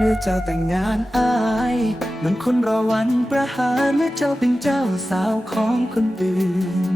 เจ้าแต่งงานอายเหมือนคนรอวันประหารเมื่อเจ้าเป็นเจ้าสาวของคนอื่น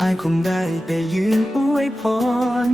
อายคงได้แต่ยืนอวยพร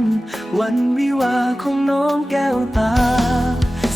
วันวิวาของน้องแก้วตา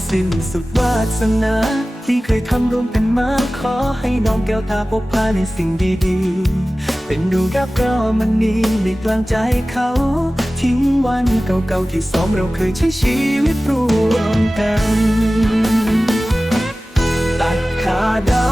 สิ้นสุดวาสนาที่เคยทำร่วมกันมาขอให้น้องแก้วตาพบพาในสิ่งดีๆ เป็นดวงแก้วก็มันนีในกลางใจเขา ทิ้งวันเก่าๆที่สองเราเคยใช้ชีวิตร่วมกัน ตัดขาดอ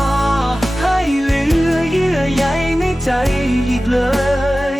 ให้เหลือเยื่อใยในใจอีกเลย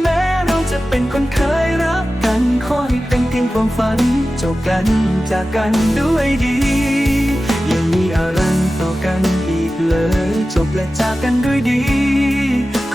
แม้เราจะเป็นคนเคยรักกันขอให้เป็นเพียงความฝันจบกันจากกันด้วยดี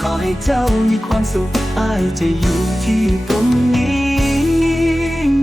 ขอให้เจ้ามีความสุขอายจะอยู่ที่ตรงนี้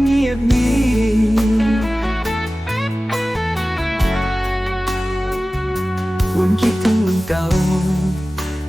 เงียบงียบวนคิดถึงวันเก่า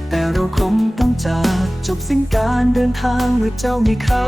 แต่เราคงต้องจากจบสิ้นการเดินทางเมื่อเจ้ามีเขา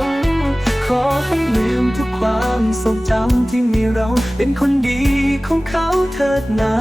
ขอให้ลืมทุกความทรงจำที่มีเรา เป็นคนดีของเขาเถิดนา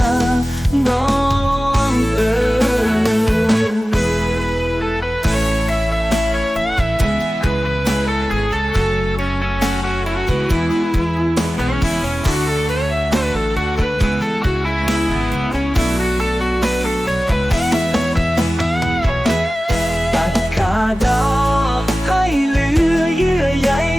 น้องเอ๋ย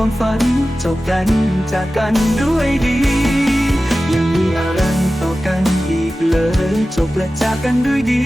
ความฝันจบกันจากกันด้วยดี ยังมีอะไรต่อกันอีกเลยจบและจากกันด้วยดี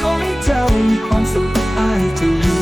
ขอให้เจ้ามีความสุขอายจะอยู่